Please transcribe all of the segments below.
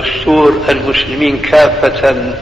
دستور المسلمين كافة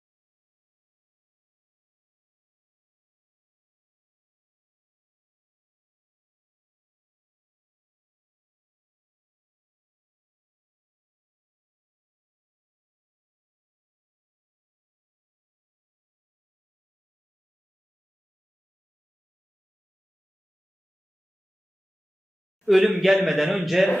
ölüm gelmeden önce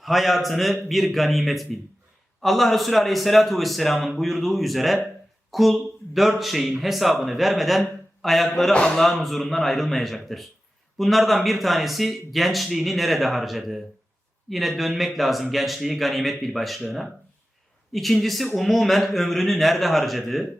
hayatını bir ganimet bil. Allah Resulü Aleyhisselatü Vesselam'ın buyurduğu üzere kul dört şeyin hesabını vermeden ayakları Allah'ın huzurundan ayrılmayacaktır. Bunlardan bir tanesi gençliğini nerede harcadığı. Yine dönmek lazım gençliği ganimet bil başlığına. İkincisi umumen ömrünü nerede harcadığı.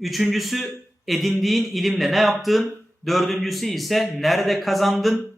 Üçüncüsü edindiğin ilimle ne yaptığın. Dördüncüsü ise nerede kazandın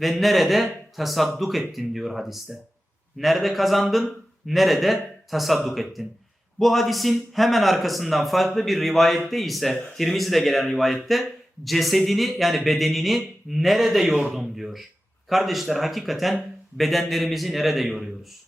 ve nerede tasadduk ettin diyor hadiste. Nerede kazandın, nerede tasadduk ettin. Bu hadisin hemen arkasından farklı bir rivayette ise Tirmizi'de gelen rivayette cesedini yani bedenini nerede yordun diyor. Kardeşler hakikaten bedenlerimizi nerede yoruyoruz?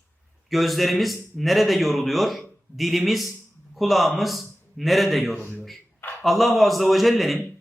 Gözlerimiz nerede yoruluyor? Dilimiz, kulağımız nerede yoruluyor? Allahu Azze ve Celle'nin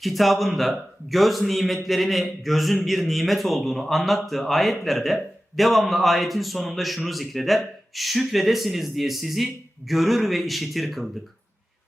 kitabında göz nimetlerini, gözün bir nimet olduğunu anlattığı ayetlerde devamlı ayetin sonunda şunu zikreder. Şükredesiniz diye sizi görür ve işitir kıldık.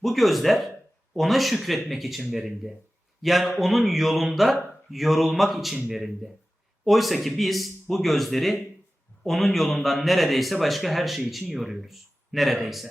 Bu gözler ona şükretmek için verildi. Yani onun yolunda yorulmak için verildi. Oysa ki biz bu gözleri onun yolundan neredeyse başka her şey için yoruyoruz. Neredeyse.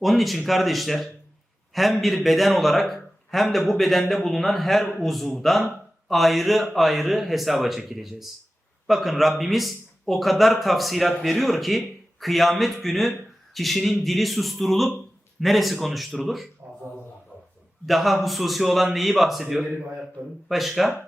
Onun için kardeşler hem bir beden olarak hem de bu bedende bulunan her uzuvdan ayrı ayrı hesaba çekileceğiz. Bakın Rabbimiz o kadar tafsilat veriyor ki kıyamet günü kişinin dili susturulup neresi konuşturulur? Daha hususi olan neyi bahsediyor? Başka?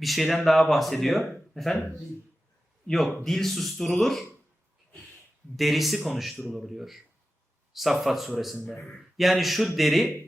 Bir şeyden daha bahsediyor. Efendim? Yok, dil susturulur, derisi konuşturulur diyor. Saffat suresinde. Yani şu deri,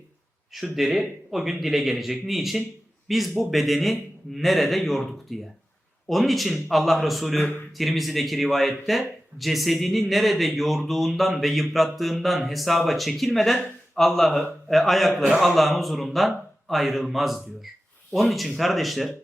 şu deri o gün dile gelecek. Niçin? Biz bu bedeni nerede yorduk diye. Onun için Allah Resulü Tirmizi'deki rivayette cesedini nerede yorduğundan ve yıprattığından hesaba çekilmeden Allah'ı e, ayakları Allah'ın huzurundan ayrılmaz diyor. Onun için kardeşler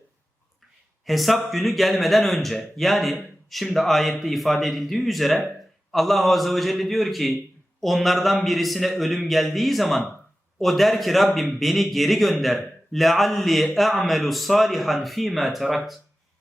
hesap günü gelmeden önce yani şimdi ayette ifade edildiği üzere Allah Azze ve Celle diyor ki onlardan birisine ölüm geldiği zaman o der ki Rabbim beni geri gönder. لَعَلِّي اَعْمَلُ صَالِحًا ف۪ي مَا تَرَكْتِ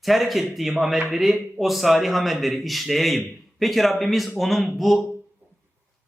Terk ettiğim amelleri, o salih amelleri işleyeyim. Peki Rabbimiz onun bu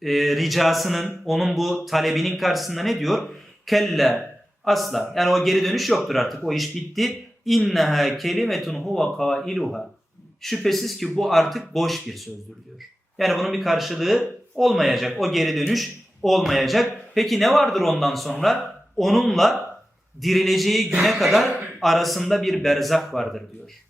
e, ricasının, onun bu talebinin karşısında ne diyor? Kella asla. Yani o geri dönüş yoktur artık. O iş bitti. İnneha kelimetun huve kailuha. Şüphesiz ki bu artık boş bir sözdür diyor. Yani bunun bir karşılığı olmayacak. O geri dönüş olmayacak. Peki ne vardır ondan sonra? Onunla dirileceği güne kadar arasında bir berzak vardır diyor.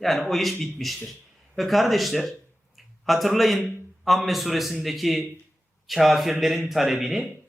Yani o iş bitmiştir. Ve kardeşler hatırlayın Amme suresindeki kafirlerin talebini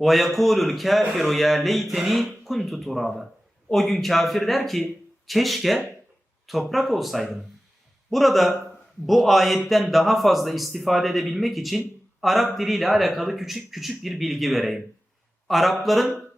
ve yekulul kafiru ya leyteni kuntu turaba. O gün kafir der ki keşke toprak olsaydım. Burada bu ayetten daha fazla istifade edebilmek için Arap diliyle alakalı küçük küçük bir bilgi vereyim. Arapların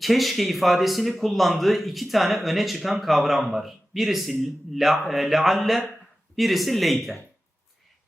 keşke ifadesini kullandığı iki tane öne çıkan kavram var. Birisi la- e, birisi leyte.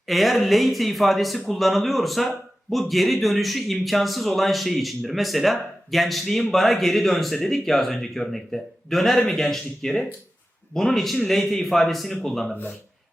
Eğer leyte ifadesi kullanılıyorsa bu geri dönüşü imkansız olan şey içindir. Mesela gençliğim bana geri dönse dedik ya az önceki örnekte. Döner mi gençlik geri? Bunun için leyte ifadesini kullanırlar.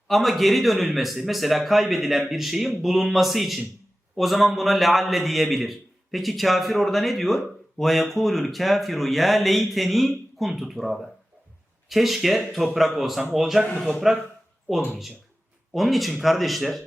Ama geri dönülmesi mesela kaybedilen bir şeyin bulunması için o zaman buna lealle diyebilir. Peki kafir orada ne diyor? Ve yekulul kafiru ya leyteni kuntu turaba. Keşke toprak olsam. Olacak mı toprak? Olmayacak. Onun için kardeşler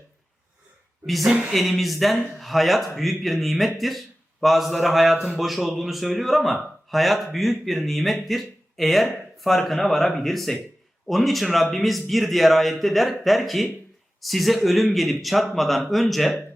bizim elimizden hayat büyük bir nimettir. Bazıları hayatın boş olduğunu söylüyor ama hayat büyük bir nimettir eğer farkına varabilirsek. Onun için Rabbimiz bir diğer ayette der, der ki size ölüm gelip çatmadan önce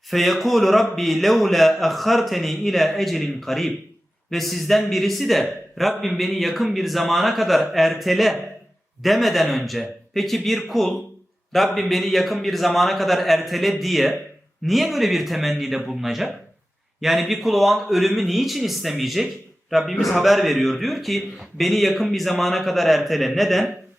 Feyekulu Rabbi leula akharteni ila ecelin karib. Ve sizden birisi de Rabbim beni yakın bir zamana kadar ertele demeden önce. Peki bir kul Rabbim beni yakın bir zamana kadar ertele diye niye böyle bir temennide bulunacak? Yani bir kul o an ölümü niçin istemeyecek? Rabbimiz haber veriyor diyor ki beni yakın bir zamana kadar ertele. Neden?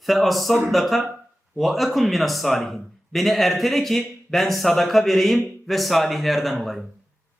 Fe as-saddaka ve ekun minas salihin. Beni ertele ki ben sadaka vereyim ve salihlerden olayım.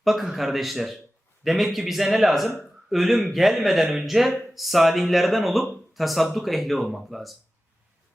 Bakın kardeşler. Demek ki bize ne lazım? Ölüm gelmeden önce salihlerden olup tasadduk ehli olmak lazım.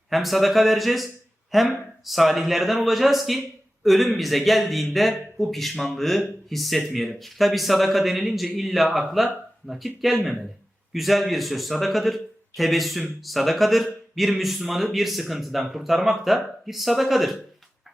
Hem sadaka vereceğiz hem salihlerden olacağız ki ölüm bize geldiğinde bu pişmanlığı hissetmeyelim. Tabi sadaka denilince illa akla nakit gelmemeli. Güzel bir söz sadakadır. Tebessüm sadakadır. Bir Müslümanı bir sıkıntıdan kurtarmak da bir sadakadır.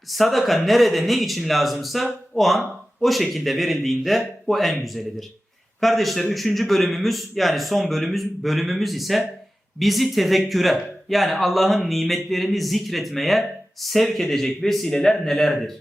Sadaka nerede ne için lazımsa o an o şekilde verildiğinde bu en güzelidir. Kardeşler üçüncü bölümümüz yani son bölümümüz, bölümümüz ise bizi tefekküre yani Allah'ın nimetlerini zikretmeye sevk edecek vesileler nelerdir?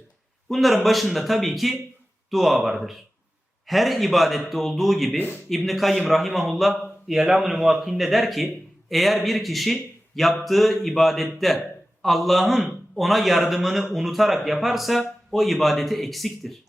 Bunların başında tabii ki dua vardır. Her ibadette olduğu gibi İbn Kayyim rahimahullah İlamul Muvakkinde der ki eğer bir kişi yaptığı ibadette Allah'ın ona yardımını unutarak yaparsa o ibadeti eksiktir.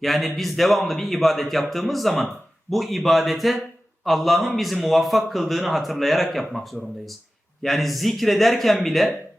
Yani biz devamlı bir ibadet yaptığımız zaman bu ibadete Allah'ın bizi muvaffak kıldığını hatırlayarak yapmak zorundayız. Yani zikrederken bile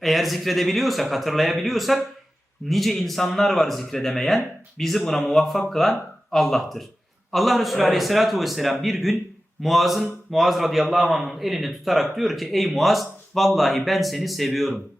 eğer zikredebiliyorsak, hatırlayabiliyorsak nice insanlar var zikredemeyen. Bizi buna muvaffak kılan Allah'tır. Allah Resulü Aleyhisselatü Vesselam bir gün Muaz'ın Muaz radıyallahu anh'ın elini tutarak diyor ki ey Muaz vallahi ben seni seviyorum.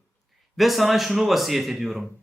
Ve sana şunu vasiyet ediyorum.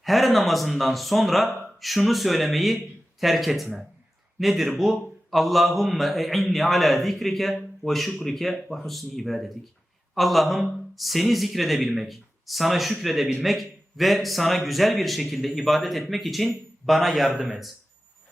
Her namazından sonra şunu söylemeyi terk etme. Nedir bu? Allahümme e'inni ala zikrike ve şükrike ve husni ibadetik. Allah'ım seni zikredebilmek, sana şükredebilmek ve sana güzel bir şekilde ibadet etmek için bana yardım et.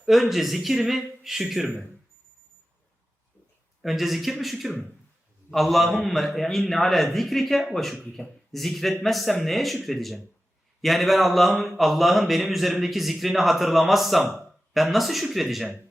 Önce zikir mi, şükür mü? Önce zikir mi, şükür mü? Allahümme e'inni ala zikrike ve şükrike. Zikretmezsem neye şükredeceğim? Yani ben Allah'ın Allah'ın benim üzerimdeki zikrini hatırlamazsam ben nasıl şükredeceğim?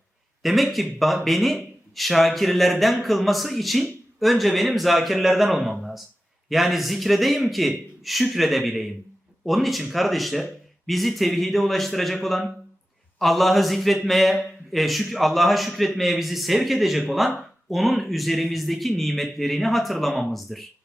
Demek ki beni şakirlerden kılması için önce benim zakirlerden olmam lazım. Yani zikredeyim ki şükredebileyim. Onun için kardeşler bizi tevhide ulaştıracak olan, Allah'ı zikretmeye, e, şük Allah'a şükretmeye bizi sevk edecek olan onun üzerimizdeki nimetlerini hatırlamamızdır.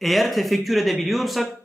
Eğer tefekkür edebiliyorsak,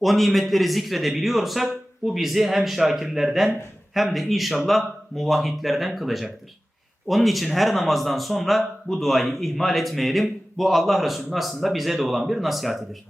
o nimetleri zikredebiliyorsak bu bizi hem şakirlerden hem de inşallah muvahhidlerden kılacaktır. Onun için her namazdan sonra bu duayı ihmal etmeyelim. Bu Allah Resulü'nün aslında bize de olan bir nasihatidir.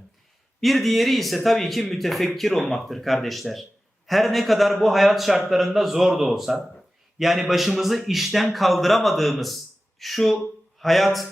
Bir diğeri ise tabii ki mütefekkir olmaktır kardeşler. Her ne kadar bu hayat şartlarında zor da olsa, yani başımızı işten kaldıramadığımız şu hayat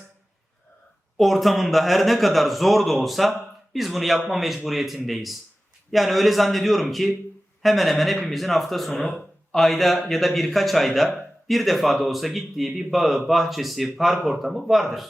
ortamında her ne kadar zor da olsa biz bunu yapma mecburiyetindeyiz. Yani öyle zannediyorum ki hemen hemen hepimizin hafta sonu ayda ya da birkaç ayda bir defa da olsa gittiği bir bağı, bahçesi, park ortamı vardır.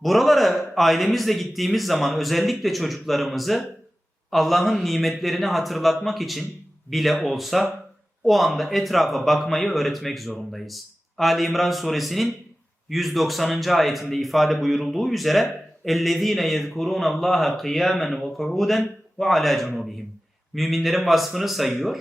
Buralara ailemizle gittiğimiz zaman özellikle çocuklarımızı Allah'ın nimetlerini hatırlatmak için bile olsa o anda etrafa bakmayı öğretmek zorundayız. Ali İmran suresinin 190. ayetinde ifade buyurulduğu üzere اَلَّذ۪ينَ يَذْكُرُونَ اللّٰهَ قِيَامًا وَقُعُودًا وَعَلَى جُنُوبِهِمْ Müminlerin vasfını sayıyor.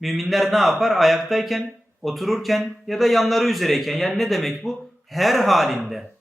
Müminler ne yapar? Ayaktayken, otururken ya da yanları üzereyken. Yani ne demek bu? Her halinde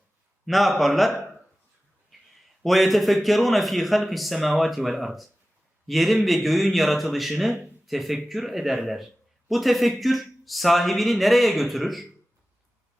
ne yaparlar? وَيَتَفَكَّرُونَ ف۪ي خَلْقِ السَّمَاوَاتِ وَالْاَرْضِ Yerin ve göğün yaratılışını tefekkür ederler. Bu tefekkür sahibini nereye götürür?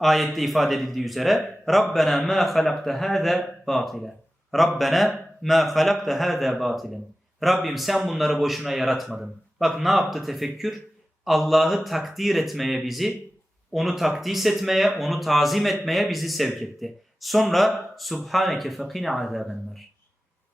Ayette ifade edildiği üzere Rabbena ma halakta hâze batile. Rabbena ma halakta hâze batilen. Rabbim sen bunları boşuna yaratmadın. Bak ne yaptı tefekkür? Allah'ı takdir etmeye bizi, onu takdis etmeye, onu tazim etmeye bizi sevk etti. Sonra Subhaneke fekine azabenler.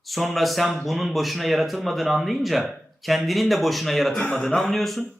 Sonra sen bunun boşuna yaratılmadığını anlayınca kendinin de boşuna yaratılmadığını anlıyorsun.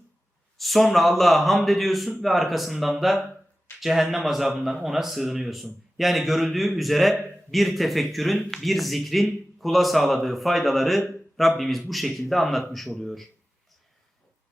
Sonra Allah'a hamd ediyorsun ve arkasından da cehennem azabından ona sığınıyorsun. Yani görüldüğü üzere bir tefekkürün, bir zikrin kula sağladığı faydaları Rabbimiz bu şekilde anlatmış oluyor.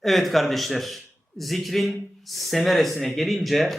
Evet kardeşler, zikrin semeresine gelince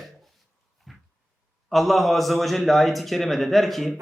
Allahu Azze ve Celle ayeti kerimede der ki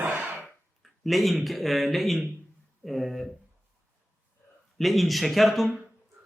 le in e, le in e, le in şekertum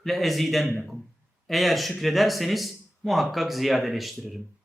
le ezidennekum. Eğer şükrederseniz muhakkak ziyadeleştiririm.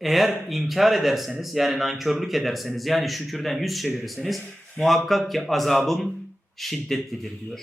Eğer inkar ederseniz yani nankörlük ederseniz yani şükürden yüz çevirirseniz muhakkak ki azabım şiddetlidir diyor.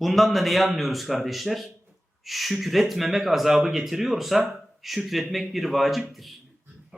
Bundan da neyi anlıyoruz kardeşler? Şükretmemek azabı getiriyorsa şükretmek bir vaciptir.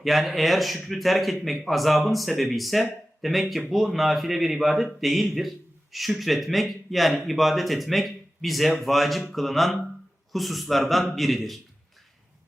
Yani eğer şükrü terk etmek azabın sebebi ise demek ki bu nafile bir ibadet değildir. Şükretmek yani ibadet etmek bize vacip kılınan hususlardan biridir.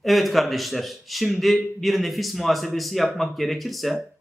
Evet kardeşler, şimdi bir nefis muhasebesi yapmak gerekirse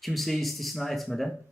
kimseyi istisna etmeden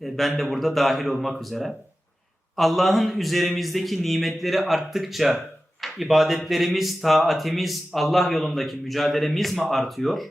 e, ben de burada dahil olmak üzere Allah'ın üzerimizdeki nimetleri arttıkça ibadetlerimiz, taatimiz, Allah yolundaki mücadelemiz mi artıyor?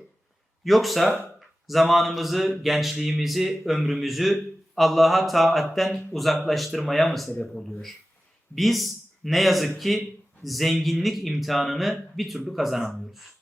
Yoksa zamanımızı, gençliğimizi, ömrümüzü Allah'a taatten uzaklaştırmaya mı sebep oluyor? Biz ne yazık ki zenginlik imtihanını bir türlü kazanamıyoruz.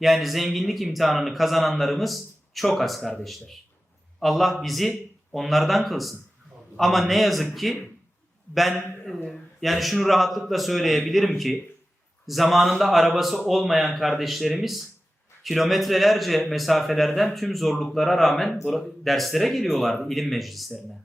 Yani zenginlik imtihanını kazananlarımız çok az kardeşler. Allah bizi onlardan kılsın. Ama ne yazık ki ben e, yani şunu rahatlıkla söyleyebilirim ki zamanında arabası olmayan kardeşlerimiz kilometrelerce mesafelerden tüm zorluklara rağmen derslere geliyorlardı ilim meclislerine.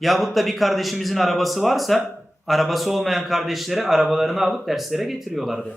Yahut da bir kardeşimizin arabası varsa arabası olmayan kardeşleri arabalarını alıp derslere getiriyorlardı.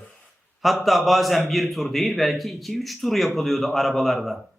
Hatta bazen bir tur değil belki iki üç tur yapılıyordu arabalarla.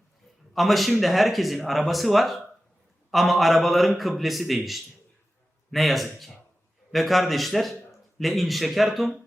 Ama şimdi herkesin arabası var ama arabaların kıblesi değişti. Ne yazık ki. Ve kardeşler le in şekertum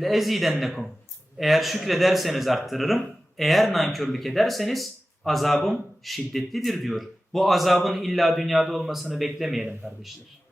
le ezidennekum. Eğer şükrederseniz arttırırım. Eğer nankörlük ederseniz azabım şiddetlidir diyor. Bu azabın illa dünyada olmasını beklemeyelim kardeşler.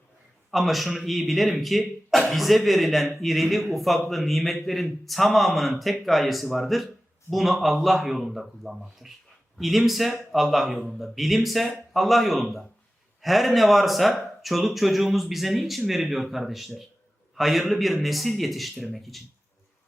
Ama şunu iyi bilelim ki bize verilen irili ufaklı nimetlerin tamamının tek gayesi vardır. Bunu Allah yolunda kullanmaktır. İlimse Allah yolunda, bilimse Allah yolunda. Her ne varsa çoluk çocuğumuz bize niçin veriliyor kardeşler? Hayırlı bir nesil yetiştirmek için.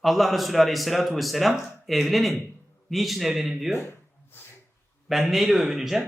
Allah Resulü Aleyhisselatü Vesselam evlenin. Niçin evlenin diyor? Ben neyle övüneceğim?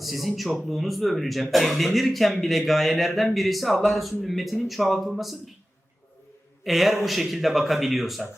Sizin çokluğunuzla övüneceğim. Evlenirken bile gayelerden birisi Allah Resulü'nün ümmetinin çoğaltılmasıdır. Eğer bu şekilde bakabiliyorsak.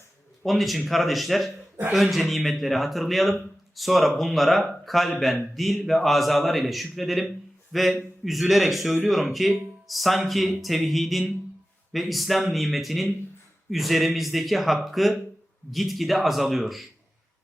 Onun için kardeşler önce nimetleri hatırlayalım. Sonra bunlara kalben, dil ve azalar ile şükredelim. Ve üzülerek söylüyorum ki sanki tevhidin ve İslam nimetinin üzerimizdeki hakkı gitgide azalıyor.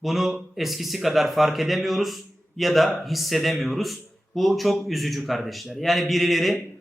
Bunu eskisi kadar fark edemiyoruz ya da hissedemiyoruz. Bu çok üzücü kardeşler. Yani birileri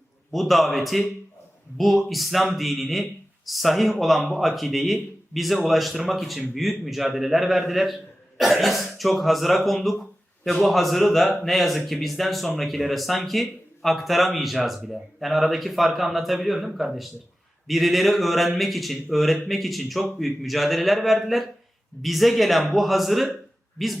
bu daveti, bu İslam dinini, sahih olan bu akideyi bize ulaştırmak için büyük mücadeleler verdiler. Biz çok hazıra konduk ve bu hazırı da ne yazık ki bizden sonrakilere sanki aktaramayacağız bile. Yani aradaki farkı anlatabiliyorum değil mi kardeşler? Birileri öğrenmek için, öğretmek için çok büyük mücadeleler verdiler. Bize gelen bu hazırı biz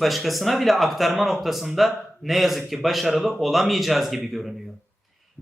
başkasına bile aktarma noktasında ne yazık ki başarılı olamayacağız gibi görünüyor.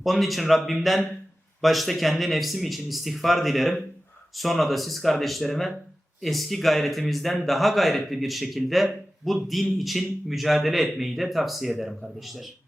Onun için Rabbimden başta kendi nefsim için istiğfar dilerim. Sonra da siz kardeşlerime eski gayretimizden daha gayretli bir şekilde bu din için mücadele etmeyi de tavsiye ederim kardeşler.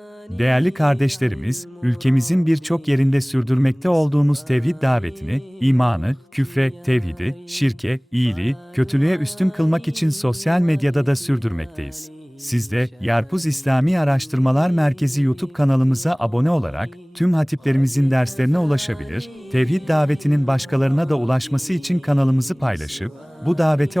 Değerli kardeşlerimiz, ülkemizin birçok yerinde sürdürmekte olduğumuz tevhid davetini, imanı, küfre, tevhidi, şirke, iyiliği, kötülüğe üstün kılmak için sosyal medyada da sürdürmekteyiz. Siz de Yarpuz İslami Araştırmalar Merkezi YouTube kanalımıza abone olarak tüm hatiplerimizin derslerine ulaşabilir, tevhid davetinin başkalarına da ulaşması için kanalımızı paylaşıp bu davete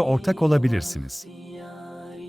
ortak olabilirsiniz.